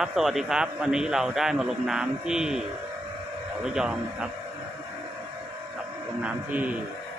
ับสวัสดีครับ วันนี้เราได้มาลงน้ำที่แถวระยองครับครับลงน้ำที่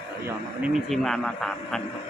แถวระยองวันนี้มีทีมงานมาสามพันครับ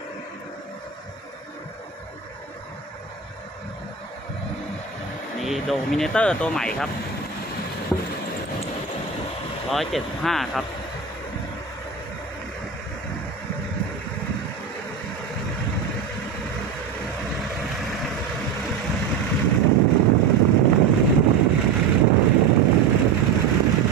นี่โดมิเนเตอร์ตัวใหม่ครับร้อยเจ็ดสิบห้าครับ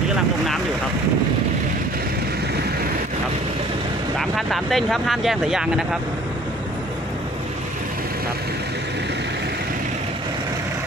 นี่กำลังลงน้ำอยู่ครับ ครับสามคันสามเต้นครับห้ามแย่งสายยางกันนะครับครับ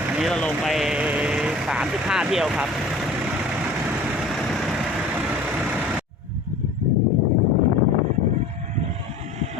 อันนี้เราลงไปสามสิบห้าเที่ยวครับ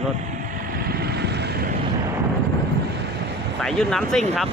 รถสายยืดน้ำซิ่งครับ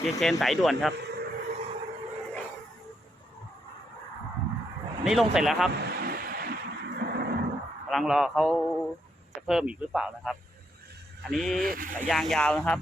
เจเชนสายด่วนครับ นี่ลงเสร็จแล้วครับกำ ลังรอเขาจะเพิ่มอีกหรือเปล่านะครับ อันนี้สายยางยาวนะครับ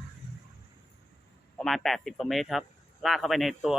ประมาณ80กว่าเมตรครับ ลากเข้าไปในตัว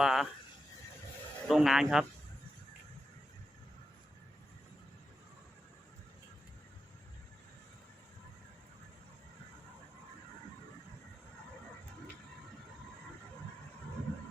โรงงานครับ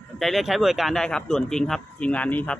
สนใจเรียกใช้บริการได้ครับด่วนจริงครับทีมงานนี้ครับ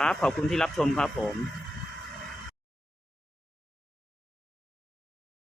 ครับ ขอบคุณที่รับชมครับผม